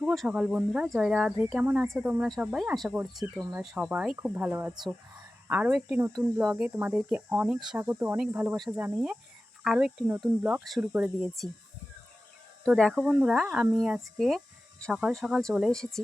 শুভ সকাল বন্ধুরা। জয় রাধে। কেমন আছো তোমরা সবাই? আশা করছি তোমরা সবাই খুব ভালো আছো। আরও একটি নতুন ব্লগে তোমাদেরকে অনেক স্বাগত, অনেক ভালোবাসা জানিয়ে আরও একটি নতুন ব্লগ শুরু করে দিয়েছি। তো দেখো বন্ধুরা, আমি আজকে সকাল সকাল চলে এসেছি।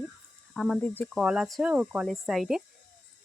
আমাদের যে কল আছে, ও কলের সাইডে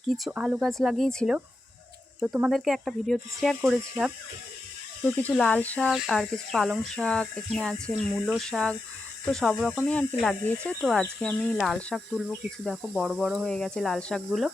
কিছু আলু গাছ লাগিয়েছিল। তো তোমাদেরকে একটা ভিডিওতে শেয়ার করেছিলাম। তো কিছু লাল শাক আর কিছু পালং শাক, এখানে আছে মূলো শাক তো সব রকমই আর কি লাগিয়েছে। তো আজকে আমি লাল শাক তুলবো। কিছু দেখো, বড় বড় হয়ে গেছে লাল শাকগুলো।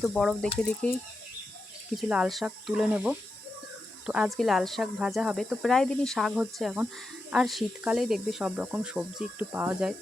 তো বরফ দেখে দেখেই কিছু লাল শাক তুলে নেব। তো আজকে লাল শাক ভাজা হবে। তো প্রায় দিনই শাক হচ্ছে এখন। আর শীতকালেই দেখবে সব রকম সবজি একটু পাওয়া যায়।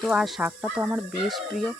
তো আর শাকটা তো আমার বেশ প্রিয়।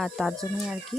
আর তার জন্যই আর কি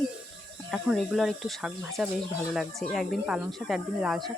এখন রেগুলার একটু শাক ভাজা বেশ ভালো লাগছে। একদিন পালং শাক, একদিন লাল শাক।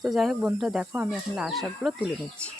তো যাই হোক বন্ধুরা, দেখো আমি এখন লাল শাকগুলো তুলে নিচ্ছি।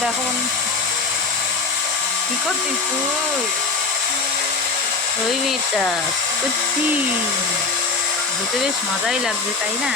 দেখো কি করছিস তুই? ওই মেয়েটা করছি ঘুরতে বেশ মজাই লাগছে তাই না?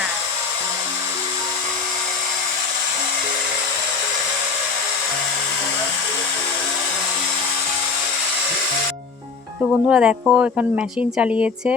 তো বন্ধুরা দেখো, এখন মেশিন চালিয়েছে,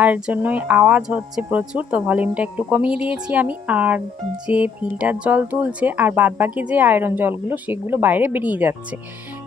আর জন্যই আওয়াজ হচ্ছে প্রচুর, তো ভলিউমটা একটু কমিয়ে দিয়েছি আমি। আর যে ফিল্টার জল তুলছে, আর বাদবাকি যে আয়রন জলগুলো, সেগুলো বাইরে বেরিয়ে যাচ্ছে।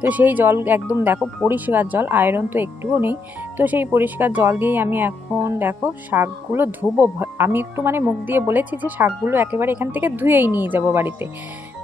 তো সেই জল একদম দেখো, পরিষ্কার জল আয়রন তো একটুও নেই। তো সেই পরিষ্কার জল দিয়েই আমি এখন দেখো, শাকগুলো ধুবো। আমি একটু মানে মুখ দিয়ে বলেছি যে শাকগুলো একেবারে এখান থেকে ধুয়েই নিয়ে যাব বাড়িতে।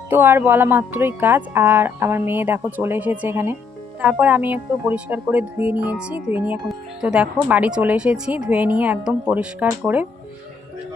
তো আর বলা মাত্রই কাজ, আর আমার মেয়ে দেখো চলে এসেছে এখানে। তারপর আমি একটু পরিষ্কার করে ধুয়ে নিয়েছি, ধুয়ে নিয়ে এখন তো দেখো, বাড়ি চলে এসেছি, ধুয়ে নিয়ে একদম পরিষ্কার করে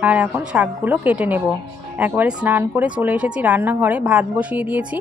আর এখন শাকগুলো কেটে নেব। একবারে স্নান করে চলে এসেছি রান্নাঘরে, ভাত বসিয়ে দিয়েছি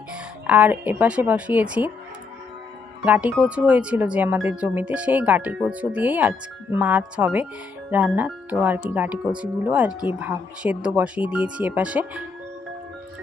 আর এপাশে বসিয়েছি গাটি কচু হয়েছিল যে আমাদের জমিতে, সেই গাটি কচু দিয়েই আজ মাছ হবে রান্না। তো আর কি গাটি কচুগুলো আর কি ভাব সেদ্ধ বসিয়ে দিয়েছি এপাশে।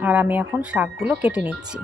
আর আমি এখন শাকগুলো কেটে নিচ্ছি।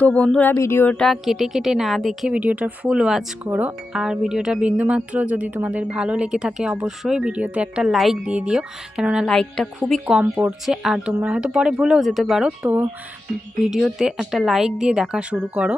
তো বন্ধুরা ভিডিওটা কেটে কেটে না দেখে ভিডিওটা ফুল ওয়াচ করো। আর ভিডিওটা বিন্দুমাত্র যদি তোমাদের ভালো লেগে থাকে অবশ্যই ভিডিওতে একটা লাইক দিয়ে দিও, কেননা লাইকটা খুবই কম পড়ছে। আর তোমরা হয়তো পরে ভুলেও যেতে পারো, তো ভিডিওতে একটা লাইক দিয়ে দেখা শুরু করো।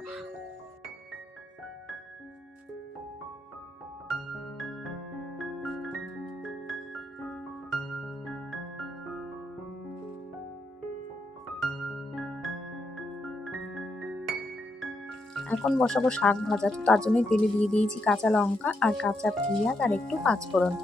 এখন বসাবো শাক ভাজা। তো তার জন্যই তেলে দিয়ে দিয়েছি কাঁচা লঙ্কা আর কাঁচা পেঁয়াজ আর একটু পাঁচফোড়ন।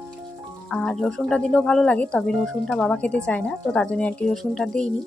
আর রসুনটা দিলেও ভালো লাগে, তবে রসুনটা বাবা খেতে চায় না, তো তার জন্য আর কি রসুনটা দিইনি।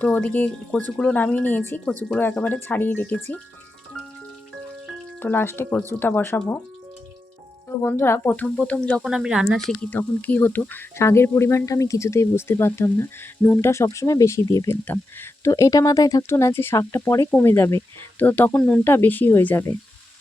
তো ওদিকে কচুগুলো নামিয়ে নিয়েছি, কচুগুলো একেবারে ছাড়িয়ে রেখেছি। তো লাস্টে কচুটা বসাবো। বন্ধুরা, প্রথম প্রথম যখন আমি রান্না শিখি তখন কি হতো? শাকের পরিমাণটা আমি কিছুতেই বুঝতে পারতাম না। নুনটা সবসময় বেশি দিয়ে ফেলতাম। তো এটা মাথায় থাকতো না যে শাকটা পরে কমে যাবে। তো তখন নুনটা বেশি হয়ে যাবে।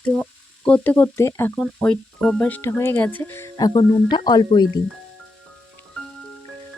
তো করতে করতে এখন ওই অভ্যাসটা হয়ে গেছে। এখন নুনটা অল্পই দিই।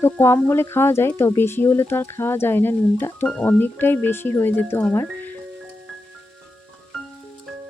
তো কম হলে খাওয়া যায়, তো বেশি হলে তো আর খাওয়া যায় না নুনটা। তো অনেকটাই বেশি হয়ে যেত আমার।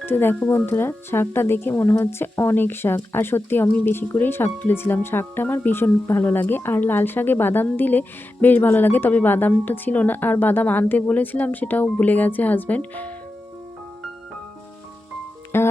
তো দেখো বন্ধুরা, শাকটা দেখে মনে হচ্ছে অনেক শাক। আর সত্যি আমি বেশি করেই শাক তুলেছিলাম। শাকটা আমার ভীষণ ভালো লাগে। আর লাল শাকে বাদাম দিলে বেশ ভালো লাগে, তবে বাদামটা ছিল না। আর বাদাম আনতে বলেছিলাম, সেটাও ভুলে গেছে হাজব্যান্ড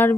আর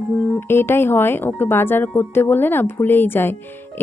এটাই হয়, ওকে বাজার করতে বললে না ভুলেই যায়।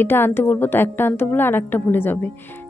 এটা আনতে বলব তো, একটা আনতে বললে আর একটা ভুলে যাবে।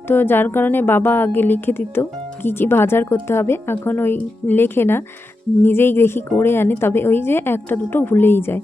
তো যার কারণে বাবা আগে লিখে দিত, কি কি বাজার করতে হবে, এখন ওই লেখে না। নিজেই দেখি করে আনে, তবে ওই যে একটা দুটো ভুলেই যায়।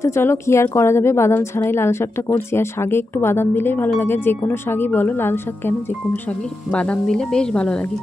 তো চলো কী আর করা যাবে? বাদাম ছাড়াই লাল শাকটা করছি। আর শাকে একটু বাদাম দিলেই ভালো লাগে। যে কোনো শাকই বলো, লাল শাক কেন? যে কোনো শাকই বাদাম দিলে বেশ ভালো লাগে।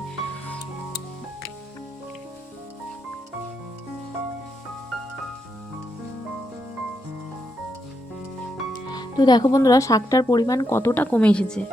তো দেখো বন্ধুরা, শাকটার পরিমাণ কতটা কমে এসেছে?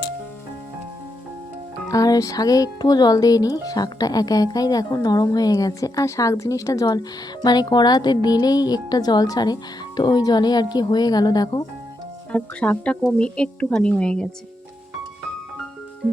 আর শাকে একটুও জল দিইনি। শাকটা একা একাই দেখো নরম হয়ে গেছে। আর শাক জিনিসটা জল মানে কড়াতে দিলেই একটা জল ছাড়ে। তো ওই জলে আর কি হয়ে গেল দেখো। আর শাকটা কমে একটুখানি হয়ে গেছে।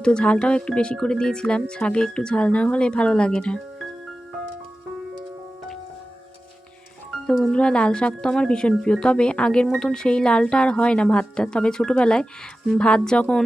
তো ঝালটাও একটু বেশি করে দিয়েছিলাম। শাকে একটু ঝাল না হলে ভালো লাগে না। তো বন্ধুরা, লাল শাক তো আমার ভীষণ প্রিয়। তবে আগের মতন সেই লালটা আর হয় না ভাতটা। তবে ছোটোবেলায় ভাত যখন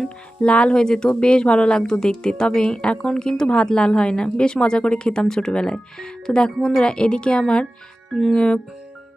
লাল হয়ে যেত, বেশ ভালো লাগতো দেখতে। তবে এখন কিন্তু ভাত লাল হয় না। বেশ মজা করে খেতাম ছোটোবেলায়। তো দেখো বন্ধুরা, এদিকে আমার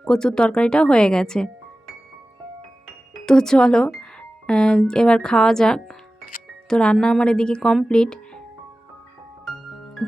কচুর তরকারিটাও হয়ে গেছে। তো চলো এবার খাওয়া যাক। তো রান্না আমার এদিকে কমপ্লিট।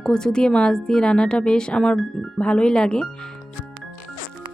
কচু দিয়ে, মাছ দিয়ে রান্নাটা বেশ আমার ভালোই লাগে।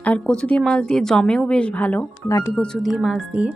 আর কচু দিয়ে মাছ দিয়ে জমেও বেশ ভালো, গাঁটি কচু দিয়ে মাছ দিয়ে।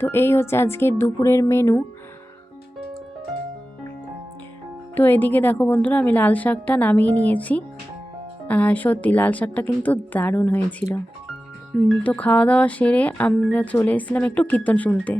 তো এই হচ্ছে আজকে দুপুরের মেনু তো এদিকে দেখো বন্ধুরা, আমি লাল শাকটা নামিয়ে নিয়েছি। আর সত্যি, লাল শাকটা কিন্তু দারুণ হয়েছিল। তো খাওয়া দাওয়া সেরে আমরা চলে এসেছিলাম একটু কীর্তন শুনতে।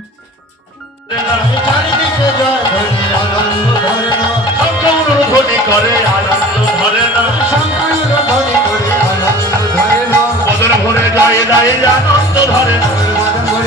করে আনন্দ ধরে না বদন ভরে জয় জয় আনন্দ ধরে না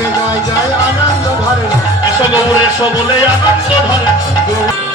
জয় জয় আনন্দ ধরে গৌরে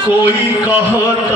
কই কহত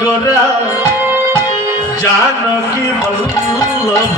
গোরা জানকী বল্লভ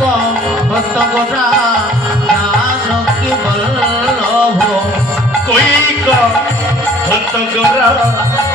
কম ভক্ত গোটা জানকী বল্লভ কহত গোরা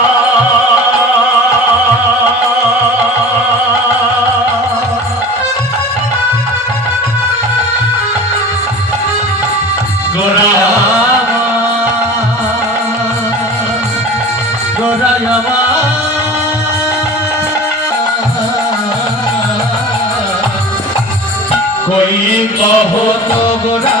কই কহ তো গোরা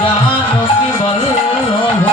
জানকী বল্লভ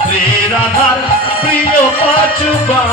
শ্রী রাধার প্রিয় পাচুবা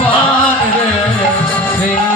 পান রে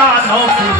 জানকী জানকী